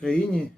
країні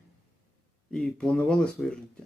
і планували своє життя.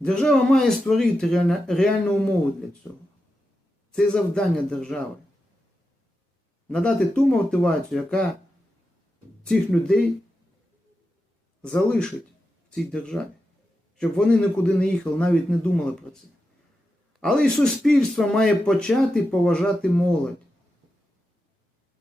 Держава має створити реальну умову для цього. Це завдання держави. Надати ту мотивацію, яка цих людей залишить в цій державі, щоб вони нікуди не їхали, навіть не думали про це. Але і суспільство має почати поважати молодь,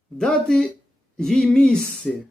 дати їй місце,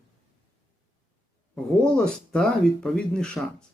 голос та відповідний шанс.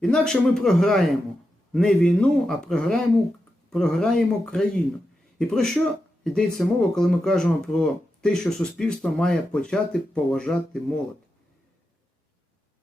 Інакше ми програємо не війну, а програємо, програємо країну. І про що йдеться мова, коли ми кажемо про те, що суспільство має почати поважати молодь?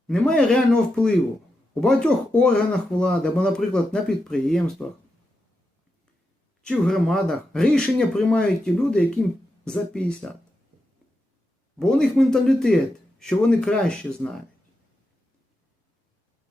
Немає реального впливу у багатьох органах влади, або, наприклад, на підприємствах чи в громадах. Рішення приймають ті люди, яким за 50. Бо у них менталітет, що вони краще знають.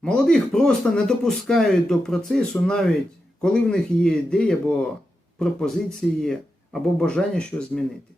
Молодих просто не допускають до процесу, навіть коли в них є ідеї або пропозиції або бажання щось змінити.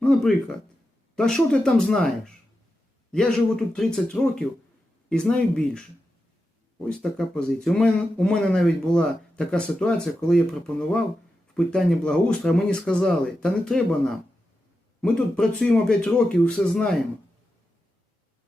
Ну, наприклад, та що ти там знаєш? Я живу тут 30 років і знаю більше. Ось така позиція. У мене, у мене навіть була така ситуація, коли я пропонував в питанні благоустрою, а мені сказали, та не треба нам. Ми тут працюємо 5 років і все знаємо.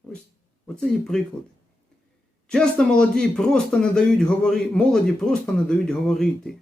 Ось оце і приклади. Часто молоді просто не дають говори... молоді просто не дають говорити,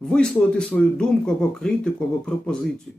висловити свою думку або критику, або пропозицію.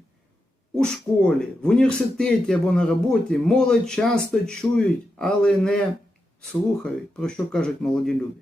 У школі, в університеті або на роботі молодь часто чують, але не слухають, про що кажуть молоді люди.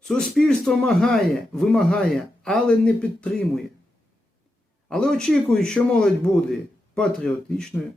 Суспільство вимагає, вимагає, але не підтримує. Але очікують, що молодь буде патріотичною,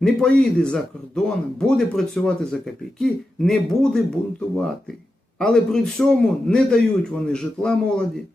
не поїде за кордон, буде працювати за копійки, не буде бунтувати. Але при цьому не дають вони житла молоді,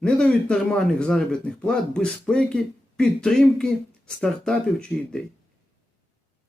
не дають нормальних заробітних плат, безпеки, підтримки стартапів чи ідей.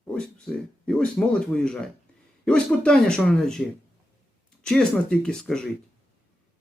Ось все. І ось молодь виїжджає. І ось питання, шановні глядачі. Чесно тільки скажіть,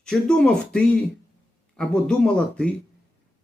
чи думав ти або думала ти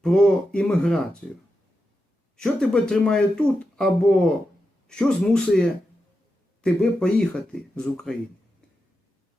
про імміграцію? Що тебе тримає тут, або що змусує тебе поїхати з України?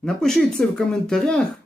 Напишіть це в коментарях,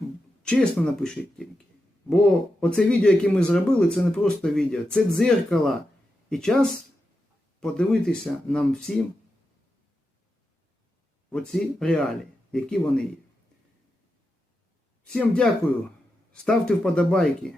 чесно напишіть тільки. Бо оце відео, яке ми зробили, це не просто відео, це дзеркало. І час подивитися нам всім оці реалії, які вони є. Всім дякую. Ставте вподобайки,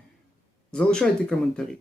залишайте коментарі.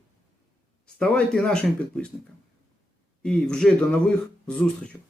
Ставайте нашими підписниками. І вже до нових зустрічей!